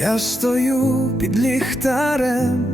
Я стою під ліхтарем,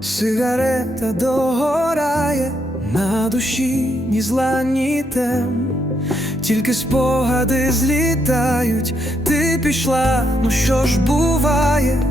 сигарета догорає, на душі ні зла, ні тем, тільки спогади злітають, ти пішла, ну що ж буває,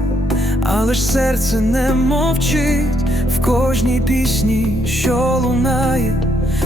але ж серце не мовчить в кожній пісні, що лунає,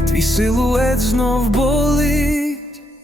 твій силует знов болить.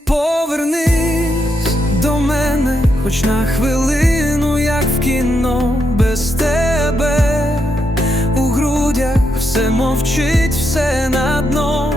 Повернись до мене, хоч на хвилину, кіно, без тебе у грудях все мовчить, все на дно,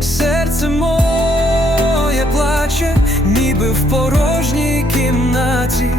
серце моє плаче, ніби в порожній кімнаті.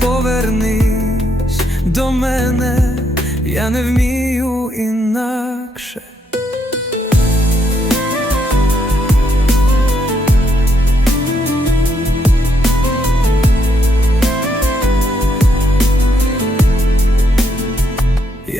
Повернись до мене, я не вмію інакше.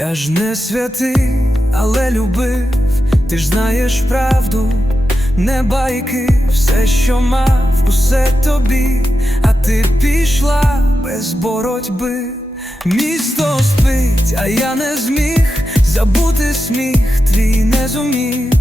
Я ж не святий, але любив, ти ж знаєш правду, не байки, все, що мав, усе тобі, а ти пішла без боротьби. Місто спить, а я не зміг забути сміх, твій не зумів,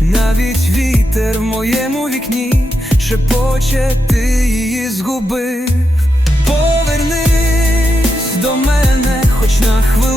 навіть вітер в моєму вікні шепоче, ти її згубив.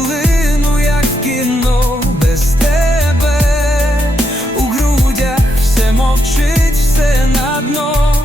Хвилину, як в кіно, без тебе у грудях все мовчить, все на дно,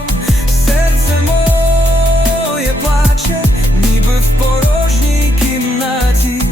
серце моє плаче, ніби в порожній кімнаті.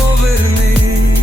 Повернись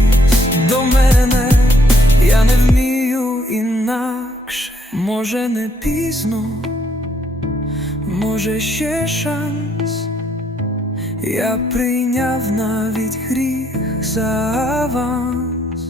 до мене, я не вмію інакше, може не пізно. Може, ще шанс, я прийняв навіть гріх за аванс,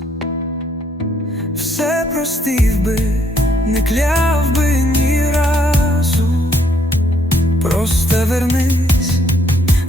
все простив би, не кляв би ні разу, просто вернись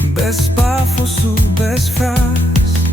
без пафосу, без фраз.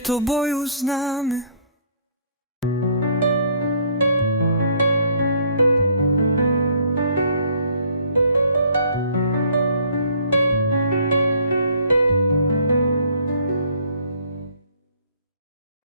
Повернись до мене, бо